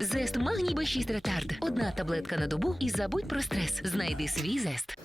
Зест магній Б6 ретард. Одна таблетка на добу і забудь про стрес. Знайди свій зест.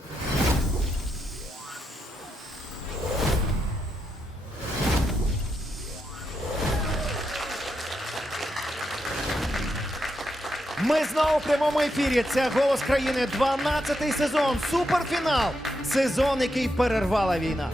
Ми знову в прямому ефірі. Це голос країни. 12-й сезон. Суперфінал. Сезон, який перервала війна.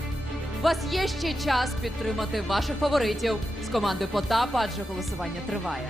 У вас є ще час підтримати ваших фаворитів з команди Потап, адже голосування триває.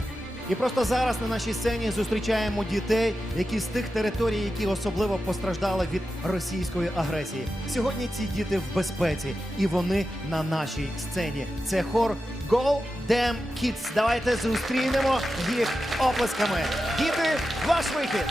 І просто зараз на нашій сцені зустрічаємо дітей, які з тих територій, які особливо постраждали від російської агресії. Сьогодні ці діти в безпеці, і вони на нашій сцені. Це хор Go Damn Kids. Давайте зустрінемо їх оплесками. Діти, ваш вихід.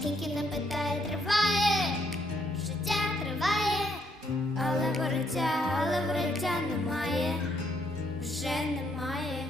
Скільки не питає, триває, життя триває, але вороття, але вороття немає, вже немає.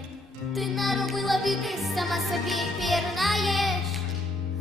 Ти наробила біди, сама собі пірнаєш,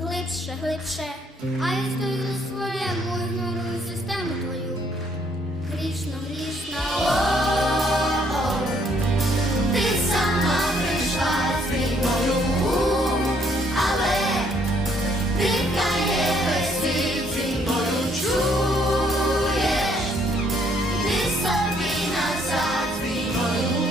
глибше, глибше, а я стою на своєму, ігнорую систему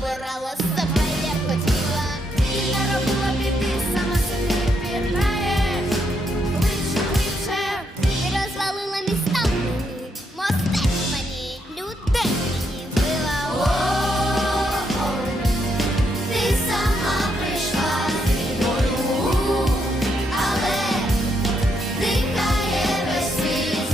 Ти обирала себе, як хотіла, і наробила біди, сама собі пірнаєш.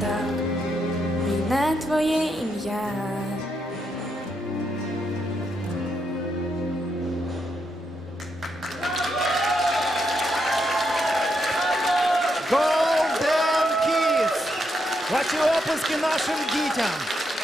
Так, і не твоє ім'я. Golden Kids! Ваші оплески нашим дітям.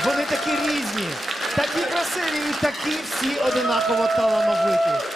Вони такі різні, такі красиві і такі всі одинаково талановиті.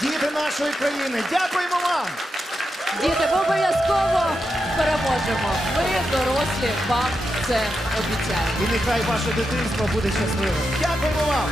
Діти нашої країни, дякуємо вам! Діти, ми обов'язково переможемо. Ми дорослі вам це обіцяємо. І нехай ваше дитинство буде щасливим. Дякуємо вам!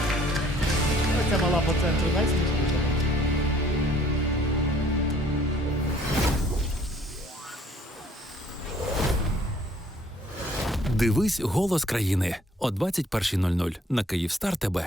Оця мала по центру найсмішніша. Дивись голос країни о 21.00 на Київстар ТБ.